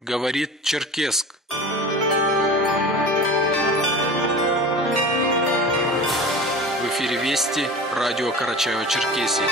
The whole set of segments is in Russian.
Говорит Черкесск. В эфире Вести, радио Карачаево-Черкесия.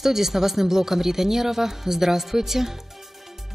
Студии с новостным блоком Рита Нерова. Здравствуйте.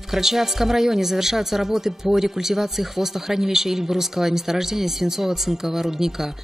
В Карачаевском районе завершаются работы по рекультивации хвостохранилища Ильбрусского месторождения свинцово-цинкового рудника.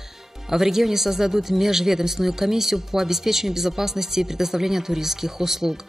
А в регионе создадут межведомственную комиссию по обеспечению безопасности и предоставлению туристских услуг.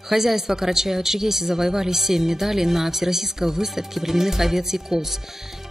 Хозяйство Карачаева-Черкесии завоевали 7 медалей на Всероссийской выставке племенных овец и коз.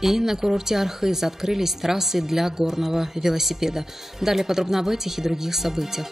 И на курорте Архыз открылись трассы для горного велосипеда. Далее подробно об этих и других событиях.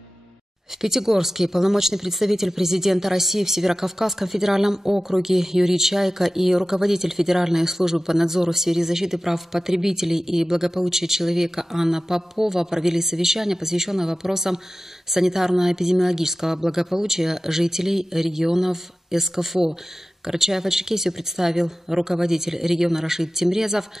В Пятигорске полномочный представитель президента России в Северокавказском федеральном округе Юрий Чайка и руководитель Федеральной службы по надзору в сфере защиты прав потребителей и благополучия человека Анна Попова провели совещание, посвященное вопросам санитарно-эпидемиологического благополучия жителей регионов СКФО. Карачаева-Черкесию представил руководитель региона Рашид Тимрезов –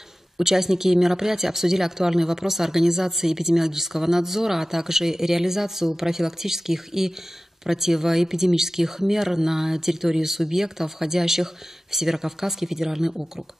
Участники мероприятия обсудили актуальные вопросы организации эпидемиологического надзора, а также реализацию профилактических и противоэпидемических мер на территории субъектов, входящих в Северокавказский федеральный округ.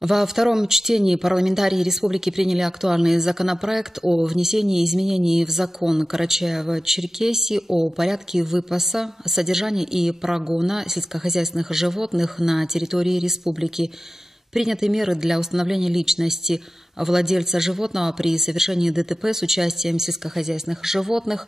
Во втором чтении парламентарии республики приняли актуальный законопроект о внесении изменений в закон Карачаева-Черкесии о порядке выпаса, содержания и прогона сельскохозяйственных животных на территории республики – Приняты меры для установления личности владельца животного при совершении ДТП с участием сельскохозяйственных животных,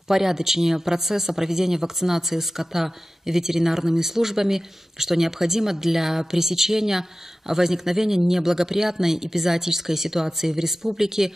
упорядочение процесса проведения вакцинации скота ветеринарными службами, что необходимо для пресечения возникновения неблагоприятной эпизоотической ситуации в республике,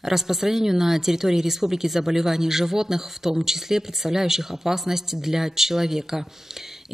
распространению на территории республики заболеваний животных, в том числе представляющих опасность для человека –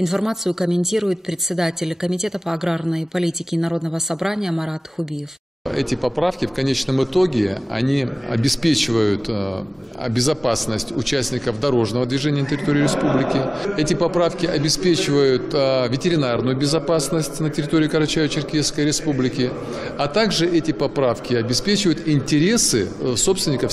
Информацию комментирует председатель Комитета по аграрной политике Народного собрания Марат Хубиев. Эти поправки в конечном итоге они обеспечивают э, безопасность участников дорожного движения на территории республики. Эти поправки обеспечивают э, ветеринарную безопасность на территории Карачаево-Черкесской республики, а также эти поправки обеспечивают интересы э, собственников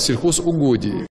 сельхозугодий.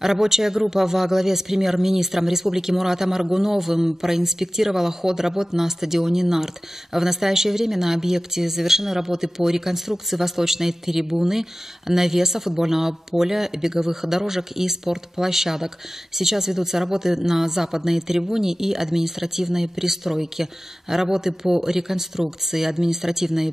Рабочая группа во главе с премьер-министром Республики Муратом Аргуновым проинспектировала ход работ на стадионе «Нарт». В настоящее время на объекте завершены работы по реконструкции восточной трибуны, навеса, футбольного поля, беговых дорожек и спортплощадок. Сейчас ведутся работы на западной трибуне и административной пристройке. Работы по реконструкции административной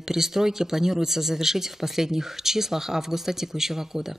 пристройки планируется завершить в последних числах августа текущего года.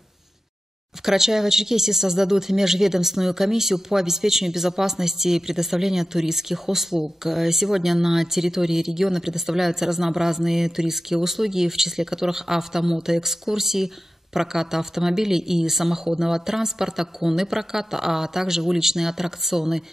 В Карачаево-Черкесии создадут межведомственную комиссию по обеспечению безопасности и предоставлению туристских услуг. Сегодня на территории региона предоставляются разнообразные туристские услуги, в числе которых автомотоэкскурсии, проката автомобилей и самоходного транспорта, конный прокат, а также уличные аттракционы.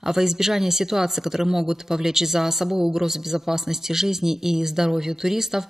А во избежание ситуаций, которые могут повлечь за собой угрозу безопасности жизни и здоровью туристов,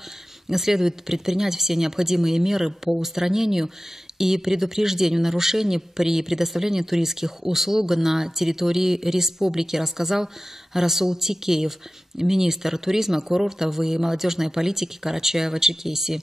следует предпринять все необходимые меры по устранению и предупреждению нарушений при предоставлении туристских услуг на территории республики, рассказал Расул Тикеев, министр туризма, курортов и молодежной политики Карачаева-Чекесии.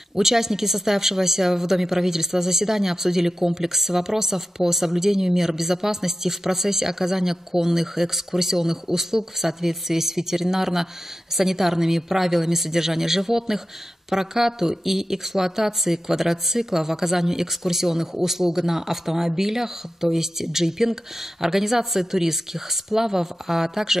Участники состоявшегося в Доме правительства заседания обсудили комплекс вопросов по соблюдению мер безопасности в процессе оказания конных экскурсионных услуг в соответствии с ветеринарно-санитарными правилами содержания животных, прокату и эксплуатации квадроциклов, оказанию экскурсионных услуг на автомобилях, то есть джипинг, организации туристских сплавов, а также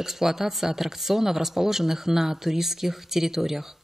эксплуатация аттракционов, расположенных на туристских территориях.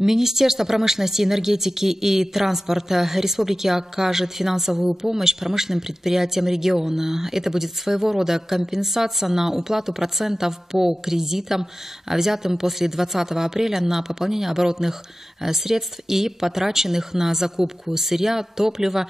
Министерство промышленности, энергетики и транспорта Республики окажет финансовую помощь промышленным предприятиям региона. Это будет своего рода компенсация на уплату процентов по кредитам, взятым после 20 апреля на пополнение оборотных э, средств и потраченных на закупку сырья, топлива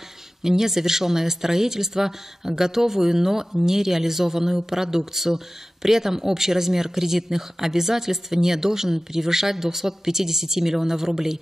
незавершенное строительство, готовую, но нереализованную продукцию. При этом общий размер кредитных обязательств не должен превышать 250 миллионов рублей.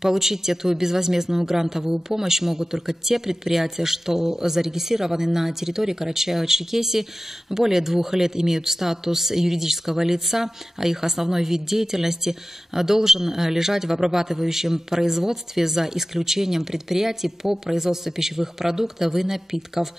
Получить эту безвозмездную грантовую помощь могут только те предприятия, что зарегистрированы на территории Карачаева-Черкесии, более двух лет имеют статус юридического лица, а их основной вид деятельности должен лежать в обрабатывающем производстве за исключением предприятий по производству пищевых продуктов и напитков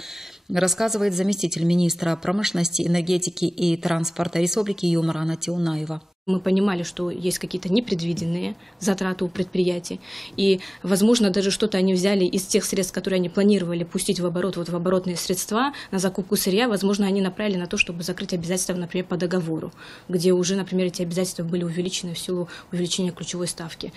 рассказывает заместитель министра промышленности, энергетики и транспорта Республики Юмрана Тиунаева. Мы понимали, что есть какие-то непредвиденные затраты у предприятий. И, возможно, даже что-то они взяли из тех средств, которые они планировали пустить в оборот, вот в оборотные средства на закупку сырья, возможно, они направили на то, чтобы закрыть обязательства, например, по договору, где уже, например, эти обязательства были увеличены в силу увеличения ключевой ставки.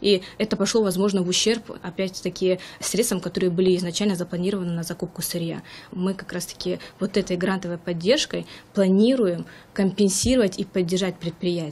И это пошло, возможно, в ущерб, опять-таки, средствам, которые были изначально запланированы на закупку сырья. Мы как раз-таки вот этой грантовой поддержкой планируем компенсировать и поддержать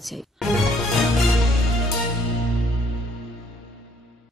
предприятия.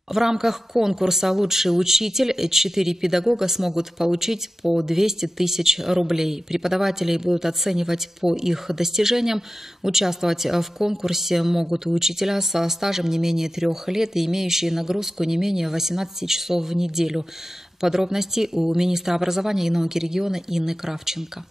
В рамках конкурса «Лучший учитель» четыре педагога смогут получить по 200 тысяч рублей. Преподавателей будут оценивать по их достижениям. Участвовать в конкурсе могут учителя со стажем не менее трех лет и имеющие нагрузку не менее 18 часов в неделю. Подробности у министра образования и науки региона Инны Кравченко.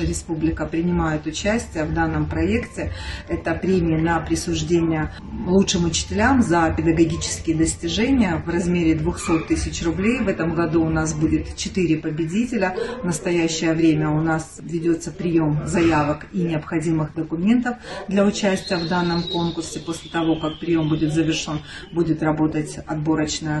Республика принимает участие в данном проекте. Это премия на присуждение лучшим учителям за педагогические достижения в размере 200 тысяч рублей. В этом году у нас будет 4 победителя. В настоящее время у нас ведется прием заявок и необходимых документов для участия в данном конкурсе. После того, как прием будет завершен, будет работать отборочная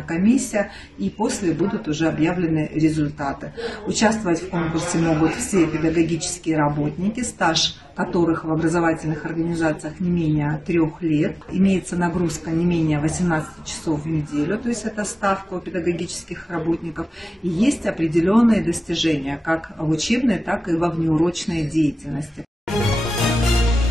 комиссия и после будут уже объявлены результаты. Участвовать в конкурсе могут все педагогические педагогические работники, стаж которых в образовательных организациях не менее трех лет. Имеется нагрузка не менее 18 часов в неделю, то есть это ставка у педагогических работников. И есть определенные достижения как в учебной, так и во внеурочной деятельности.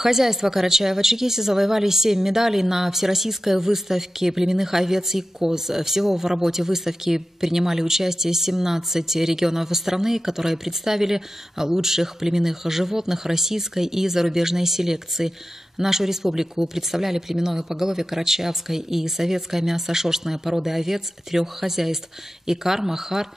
Хозяйство Карачаева-Чекиси завоевали семь медалей на Всероссийской выставке племенных овец и коз. Всего в работе выставки принимали участие 17 регионов страны, которые представили лучших племенных животных российской и зарубежной селекции. Нашу республику представляли племенное поголовье Карачаевской и советская мясо-шерстная породы овец трех хозяйств – Икар, Махар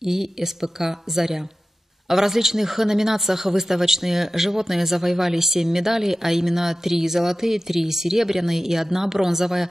и СПК «Заря». В различных номинациях выставочные животные завоевали семь медалей, а именно три золотые, три серебряные и одна бронзовая.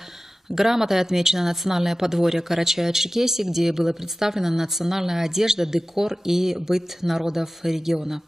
Грамотой отмечено национальное подворье Карачая-Черкесии, где была представлена национальная одежда, декор и быт народов региона.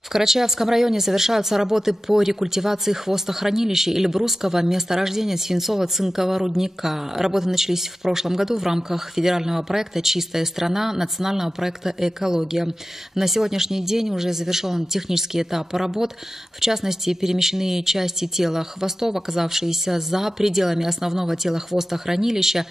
В Карачаевском районе завершаются работы по рекультивации хвостохранилища Эльбрусского месторождения свинцово-цинкового рудника. Работы начались в прошлом году в рамках федерального проекта «Чистая страна» национального проекта «Экология». На сегодняшний день уже завершен технический этап работ. В частности, перемещены части тела хвостов, оказавшиеся за пределами основного тела хвостохранилища,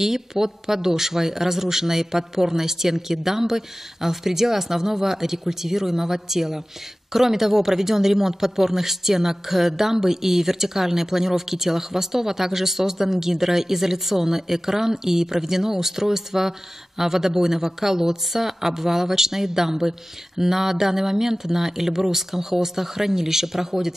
и под подошвой разрушенной подпорной стенки дамбы в пределы основного рекультивируемого тела. Кроме того, проведен ремонт подпорных стенок дамбы и вертикальной планировки тела хвостов, а также создан гидроизоляционный экран и проведено устройство а, водобойного колодца обваловочной дамбы. На данный момент на Эльбрусском хвостохранилище проходит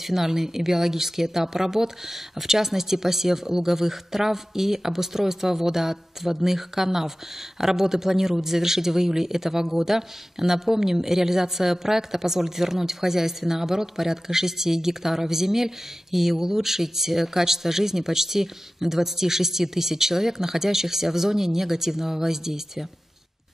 финальный биологический этап работ, в частности посев луговых трав и обустройство водоотводных канав. Работы планируют завершить в июле этого года. Напомним, реализация проекта позволит вернуть в хозяйственный оборот порядка 6 гектаров земель и улучшить э, качество жизни почти 26 тысяч человек, находящихся в зоне негативного воздействия.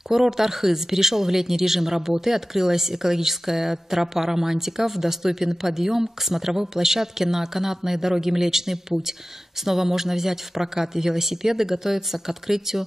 Курорт Архыз перешел в летний режим работы, открылась экологическая тропа романтиков, доступен подъем к смотровой площадке на канатной дороге Млечный Путь. Снова можно взять в прокат велосипеды, готовится к открытию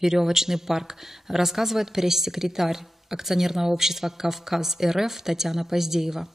веревочный парк, рассказывает пресс-секретарь акционерного общества «Кавказ РФ» Татьяна Поздеева.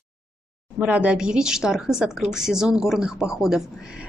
Мы рады объявить, что Архыз открыл сезон горных походов.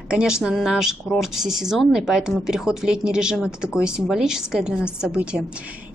Конечно, наш курорт всесезонный, поэтому переход в летний режим – это такое символическое для нас событие.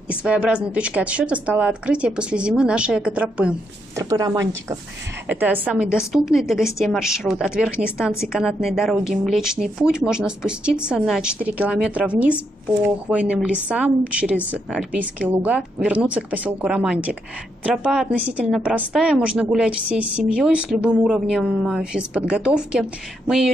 И своеобразной точкой отсчета стало открытие после зимы нашей экотропы, тропы романтиков. Это самый доступный для гостей маршрут. От верхней станции канатной дороги Млечный путь можно спуститься на 4 километра вниз по хвойным лесам через альпийские луга, вернуться к поселку Романтик. Тропа относительно простая, можно гулять всей семьей с любым уровнем э, физподготовки. Мы ее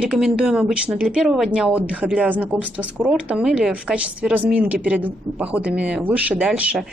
рекомендуем обычно для первого дня отдыха, для знакомства с курортом или в качестве разминки перед походами выше, дальше.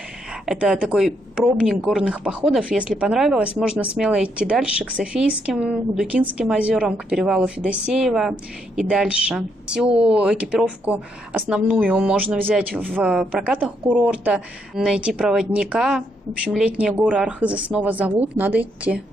Это такой пробник горных походов. Если понравилось, можно смело идти дальше к Софийским, к Дукинским озерам, к перевалу Федосеева и дальше. Всю экипировку основную можно взять в прокатах курорта, найти проводника. В общем, летние горы Архыза снова зовут, надо идти.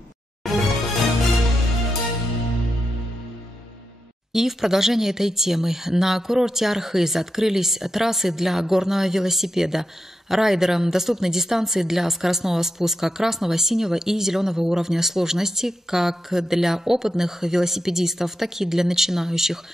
И в продолжение этой темы на курорте Архыз открылись трассы для горного велосипеда. Райдерам доступны дистанции для скоростного спуска красного, синего и зеленого уровня сложности, как для опытных велосипедистов, так и для начинающих.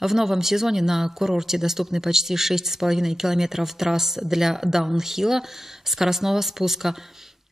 В новом сезоне на курорте доступны почти 6,5 километров трасс для даунхилла, скоростного спуска –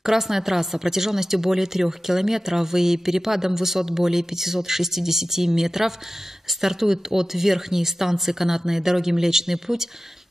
Красная трасса протяженностью более трех километров и перепадом высот более 560 метров стартует от верхней станции канатной дороги Млечный Путь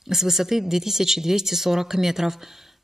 с высоты 2240 метров.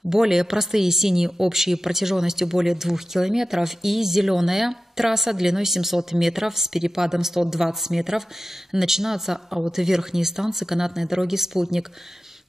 Более простые синие общие протяженностью более двух километров и зеленая трасса длиной 700 метров с перепадом 120 метров начинаются от верхней станции канатной дороги «Спутник».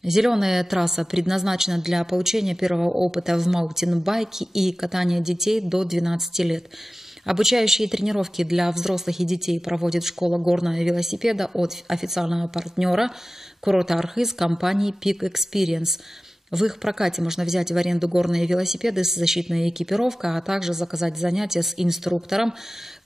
Зеленая трасса предназначена для получения первого опыта в маутинбайке и катания детей до 12 лет. Обучающие тренировки для взрослых и детей проводит школа горного велосипеда от официального партнера курорта Архыз компании Peak Experience. В их прокате можно взять в аренду горные велосипеды с защитной экипировкой, а также заказать занятия с инструктором,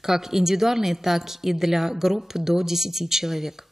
как индивидуальные, так и для групп до 10 человек.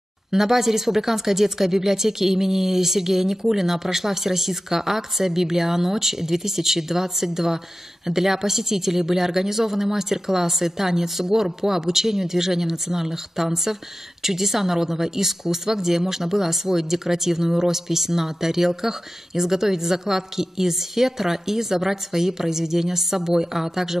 На базе Республиканской детской библиотеки имени Сергея Никулина прошла всероссийская акция «Библия ночь-2022». Для посетителей были организованы мастер-классы «Танец гор» по обучению движениям национальных танцев, «Чудеса народного искусства», где можно было освоить декоративную роспись на тарелках, изготовить закладки из фетра и забрать свои произведения с собой, а также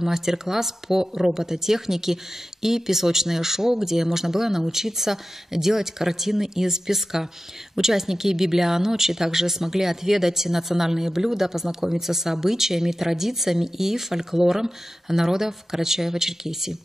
мастер-класс по робототехнике и песочное шоу, где можно было научиться делать картины из песка. Участники «Библия ночи» также смогли отведать национальные блюда, познакомиться с обычаями, традициями и фольклором народов Карачаева-Черкесии.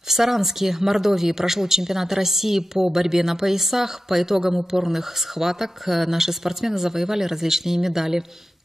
В Саранске, Мордовии, прошел чемпионат России по борьбе на поясах. По итогам упорных схваток наши спортсмены завоевали различные медали.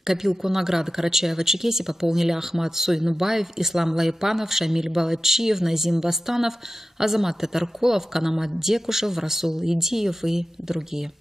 Копилку награды Карачаева-Чекеси пополнили Ахмад Суйнубаев, Ислам Лайпанов, Шамиль Балачиев, Назим Бастанов, Азамат Татаркулов, Канамат Декушев, Расул Идиев и другие.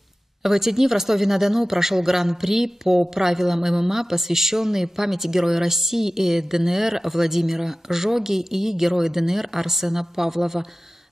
В эти дни в Ростове-на-Дону прошел гран-при по правилам ММА, посвященный памяти героя России и ДНР Владимира Жоги и героя ДНР Арсена Павлова.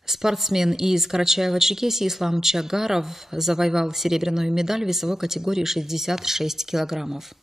Спортсмен из Карачаева-Чекесии Ислам Чагаров завоевал серебряную медаль в весовой категории 66 килограммов.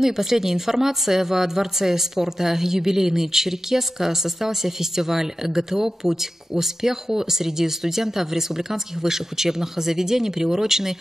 Ну и последняя информация. Во Дворце спорта «Юбилейный Черкеска» состоялся фестиваль ГТО «Путь к успеху» среди студентов республиканских высших учебных заведений, приуроченный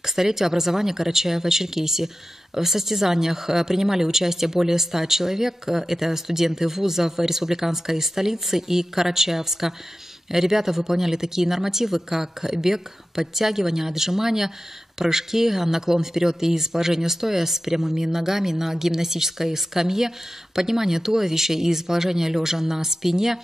к столетию образования Карачаева-Черкесии. В состязаниях принимали участие более ста человек. Это студенты вузов республиканской столицы и Карачаевска – Ребята выполняли такие нормативы, как бег, подтягивание, отжимания, прыжки, наклон вперед и из положения стоя с прямыми ногами на гимнастической скамье, поднимание туловища из положения лежа на спине,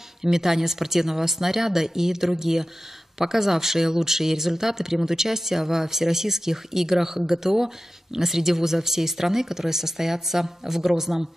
метание спортивного снаряда и другие. Показавшие лучшие результаты примут участие во всероссийских играх ГТО среди вузов всей страны, которые состоятся в Грозном.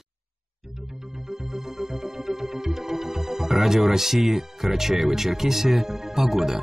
Радио России, Карачаево-Черкесия, погода.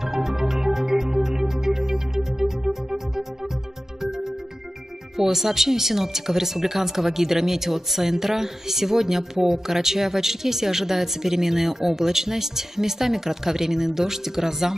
По сообщению синоптиков Республиканского гидрометеоцентра, сегодня по Карачаево-Черкесии ожидается переменная облачность, местами кратковременный дождь, гроза,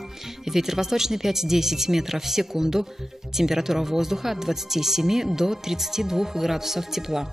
ветер восточный 5-10 метров в секунду, температура воздуха от 27 до 32 градусов тепла.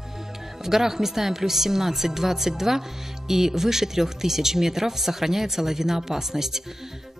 В горах местами плюс 17-22 и выше 3000 метров сохраняется лавиноопасность.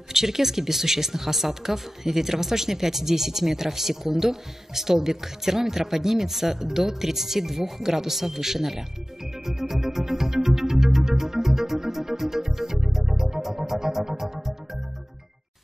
В Черкеске без существенных осадков, ветер восточный 5-10 метров в секунду, столбик термометра поднимется до 32 градусов выше ноля.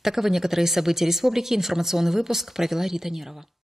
Таковы некоторые события республики. Информационный выпуск провела Рита Нерова.